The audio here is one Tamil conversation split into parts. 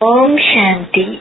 ஓம் சாந்தி.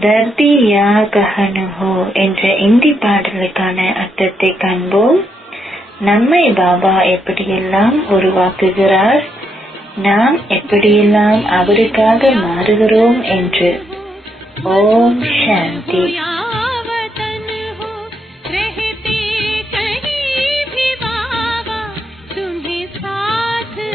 தர்தி யா கஹனுஹோ என்ற இந்தி பாடலுக்கான அர்த்தத்தை காண்போம். நம்மை பாபா எப்படியெல்லாம் உருவாக்குகிறார்? நாம் எப்படியெல்லாம் அவருக்காக மாறுகிறோம் என்று. ஓம் சாந்தி.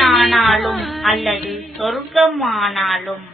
ஆனாலும் அல்லது சொர்க்கமானாலும்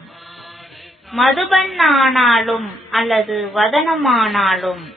மதுபன் ஆனாலும் அல்லது வதனமானாலும்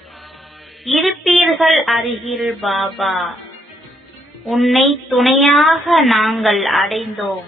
இருப்பீர்கள் அருகில் பாபா. உன்னை துணையாக நாங்கள் அடைந்தோம்.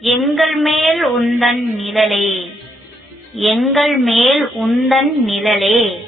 எங்கள் மேல் உந்தன் நிழலே. எங்கள் மேல் உந்தன் நிழலே.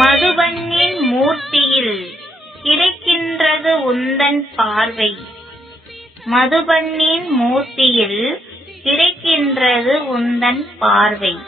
மதுவண்ணின் மூர்த்தியில் கிடைக்கின்றது உந்தன் பார்வை. மதுபண்ணின் மூர்த்தியில் கிடைக்கின்றது உந்தன் பார்வை.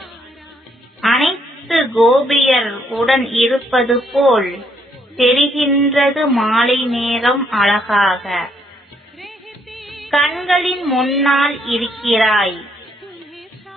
அனைத்து கோபியர் உடன் இருப்பது போல் தெரிகின்றது மாலை நேரம் அழகாக. கண்களின் முன்னால் இருக்கிறாய்.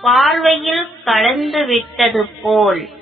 பார்வையில் கலந்து விட்டது போல்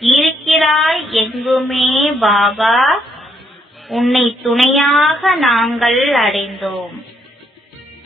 இருக்கிறாய் எங்குமே பாபா. உன்னை துணையாக நாங்கள் அடைந்தோம்.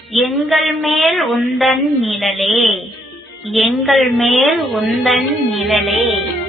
எங்கள் மேல் உந்தன் நிழலே. எங்கள் மேல் உந்தன் நிழலே.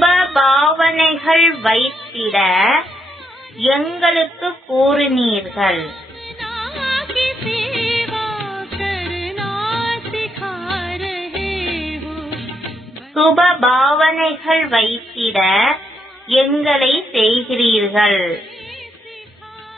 சுப வைத்திட எங்களுக்கு கூறினீர்கள் சுப பாவனைகள் வைத்திட எங்களை செய்கிறீர்கள்.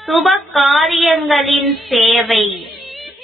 சுப காரியங்களின் சேவை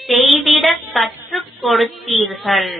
செய்திட கற்றுக் கொடுத்தீர்கள்.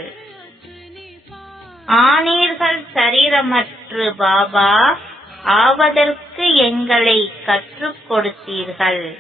ஆனீர்கள் சரீரமற்று பாபா ஆவதற்கு எங்களை கற்றுக் கொடுத்தீர்கள்.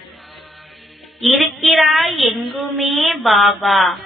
இருக்கிறாய் எங்குமே பாபா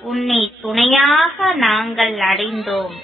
உன்னை துணையாக நாங்கள் அடைந்தோம்.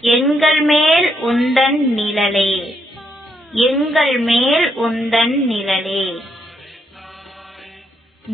எங்கள் மேல் உந்தன் நிழலே எங்கள் மேல் உந்தன் நிழலே.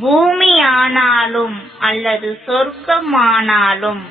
பூமியானாலும் அல்லது சொர்க்கமானாலும்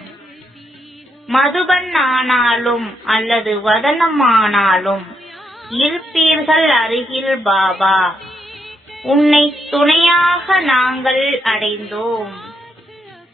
மதுபன் ஆனாலும் அல்லது வதனமானாலும் இருப்பீர்கள் அருகில் பாபா. உன்னை துணையாக நாங்கள் அடைந்தோம்.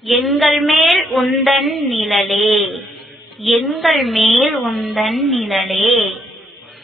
எங்கள் மேல் உந்தன் நிழலே. எங்கள் மேல் உந்தன் நிழலே.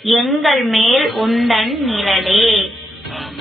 எங்கள் மேல் உந்தன் நிழலே.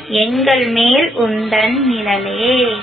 எங்கள் மேல் உந்தன் நிழலே.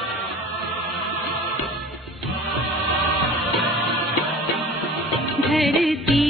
धरती हो या